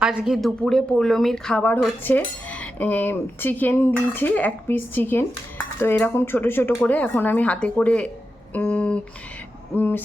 আজকে দুপুরে পৌলমীর খাবার হচ্ছে চিকেন দিয়েছি, এক পিস চিকেন তো এরকম ছোট ছোট করে এখন আমি হাতে করে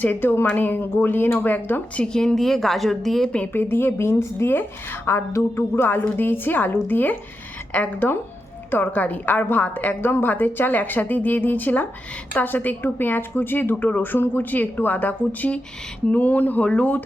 সেদ্ধ মানে গলিয়ে নেব একদম। চিকেন দিয়ে, গাজর দিয়ে, পেঁপে দিয়ে বিনস দিয়ে, আর দু টুকরো আলু দিয়েছি। আলু দিয়ে একদম তরকারি আর ভাত, একদম ভাতের চাল একসাথেই দিয়ে দিয়েছিলাম। তার সাথে একটু পেঁয়াজ কুচি, দুটো রসুন কুচি, একটু আদা কুচি, নুন, হলুদ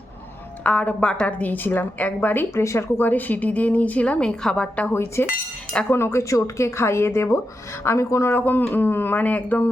আর বাটার দিয়েছিলাম। একবারই প্রেশার কুকারে সিটি দিয়ে নিয়েছিলাম, এই খাবারটা হয়েছে। এখন ওকে চটকে খাইয়ে দেব। আমি কোনো রকম মানে একদম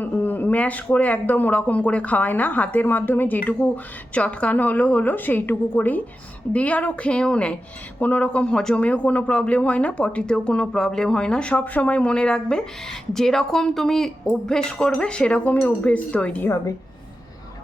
ম্যাশ করে একদম ওরকম করে খাওয়াই না। হাতের মাধ্যমে যেটুকু চটকানো হলো হলো সেইটুকু করেই দিই আরও খেয়েও নেয়। কোনো রকম হজমেও কোনো প্রবলেম হয় না, পটিতেও কোনো প্রবলেম হয় না। সব সময় মনে রাখবে, যেরকম তুমি অভ্যেস করবে, সেরকমই অভ্যেস তৈরি হবে।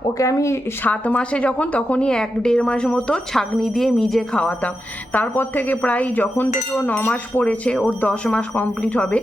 ওকে আমি সাত মাসে যখন, তখনই এক দেড় মাস মতো ছাগনি দিয়ে মিজে খাওয়াতাম। তারপর থেকে প্রায় যখন থেকে ও ন মাস পড়েছে, ওর দশ মাস কমপ্লিট হবে,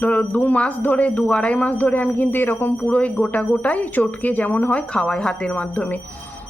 ধরো দু মাস ধরে, দু আড়াই মাস ধরে আমি কিন্তু এরকম পুরোই গোটা গোটাই চটকে যেমন হয় খাওয়াই হাতের মাধ্যমে।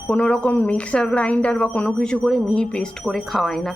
কোনো রকম মিক্সার গ্রাইন্ডার বা কোনো কিছু করে মিহি পেস্ট করে খাওয়াই না।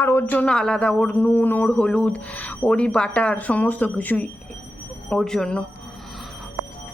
আর ওর জন্য আলাদা, ওর নুন, ওর হলুদ, ওরই বাটার, সমস্ত কিছুই ওর জন্য।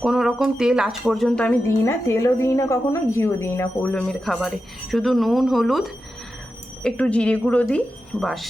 কোনো রকম তেল আজ পর্যন্ত আমি দিই না, তেলও দিই না কখনো, ঘিও দিই না পৌলমীর খাবারে। শুধু নুন, হলুদ, একটু জিরে গুঁড়ো দিই, বাস।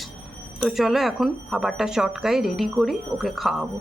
তো চলো এখন খাবারটা চটকাই রেডি করি, ওকে খাওয়াবো।